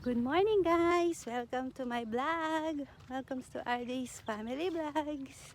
Good morning guys! Welcome to my vlog! Welcome to RD's Family Vlogs!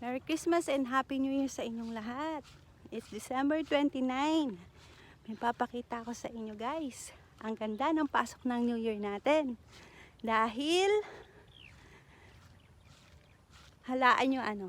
Merry Christmas and Happy New Year sa inyong lahat! It's December 29! May papakita ko sa inyo guys. Ang ganda ng pasok ng New Year natin. Dahil halaan nyo ano.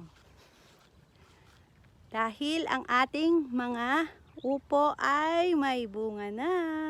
Dahil ang ating mga upo ay may bunga na.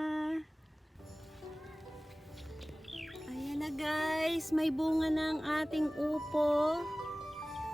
Na guys, may bunga ng ating upo.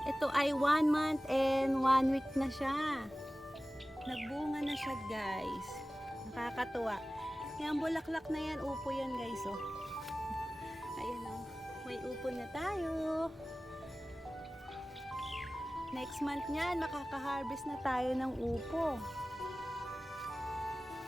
Ito ay one month and one week na siya. Nagbunga na siya guys. Nakakatuwa. Yan, bulaklak na yan. Upo yan guys oh. Ayan oh. May upo na tayo. Next month niyan, makaka-harvest na tayo ng upo.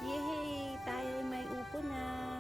Yay! Tayo may upo na.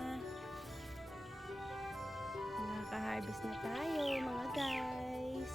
Nakaka-harvest na tayo mga guys.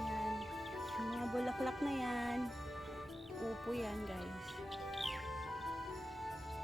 Yan. Yung mga bulaklak na yan. Upo yan guys.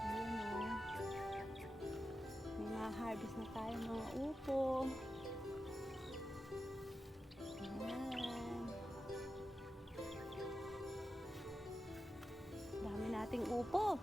Ayun o. May harvest na tayo mga upo. Ayan. Dami nating upo.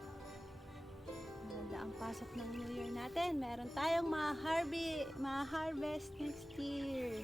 Ang pasok ng New Year natin. Meron tayong ma-harvest, ma-harvest next year.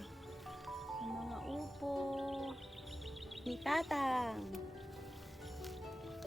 Ang mga upo ni Tatang.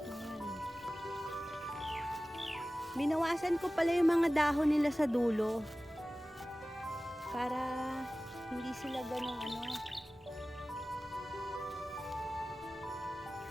Ayan. Binawasan ko pala yung mga dahon nila sa dulo. Para hindi sila ganong ano.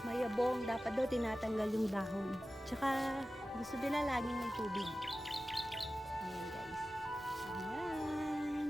Mayabong. Dapat daw tinatanggal yung dahon. Tsaka gusto nila laging may tubig. Ayan guys. Ayan.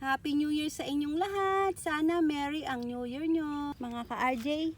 Happy New Year sa inyong lahat. Sana merry ang New Year nyo. Mga ka-RJ,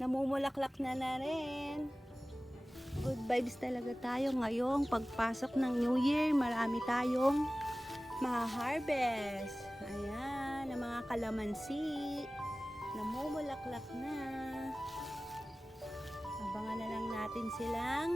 namumulaklak na na rin. Good vibes talaga tayo ngayong pagpasok ng New Year. Marami tayong ma-harvest. Ayan, ang mga kalamansi. Namumulaklak na. Abangan na lang natin silang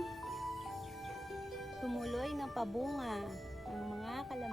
tumuloy ng pabunga ang mga kalamansi.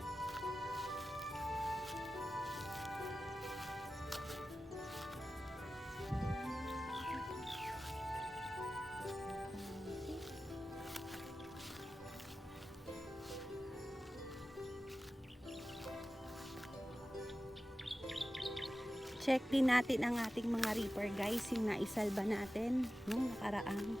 Check din natin ang ating mga reaper guys, yung naisalba natin nung nakaraang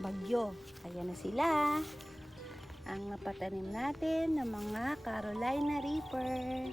bagyo. Ayan na sila. Ang napatanim natin ng mga Carolina Reaper.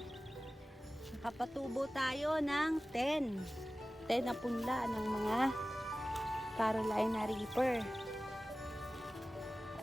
Nakapatubo tayo ng 10. 10 na punla ng mga Carolina Reaper.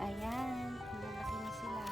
Ayan, malaki na sila.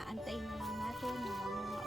Aantayin na lang natin mga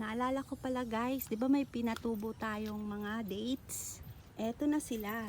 Naalala ko pala guys, di ba may pinatubo tayong mga dates? Eto na sila.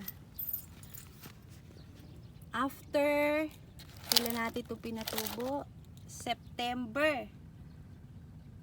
After, kailan natin ito pinatubo? September.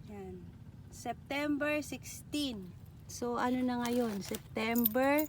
Yan. September 16. So, ano na ngayon? September,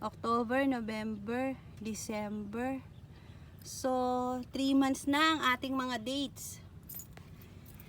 October, November, December. So, 3 months na ang ating mga dates.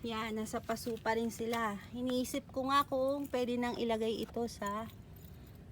Yan, nasa paso pa rin sila. Iniisip ko nga kung pwede nang ilagay ito sa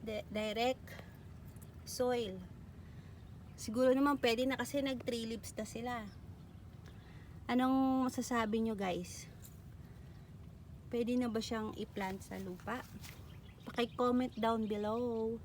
di- direct soil. Siguro naman pwede na kasi nag 3 leaves na sila. Anong masasabi nyo guys? Pwede na ba siyang i-plant sa lupa? Paki-comment down below.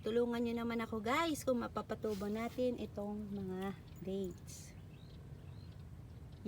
Tulungan nyo naman ako guys kung mapapatubo natin itong mga dates.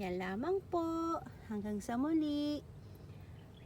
Yan lamang po. Hanggang sa muli.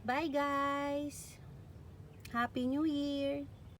Bye guys. Happy New Year.